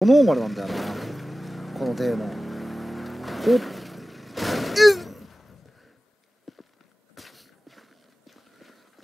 ノーマルなんだよな。このデーモン。おっ。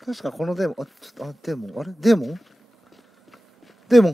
確かこのデーモン。あちょっとあデーモン。あれ？デーモン？デーモン。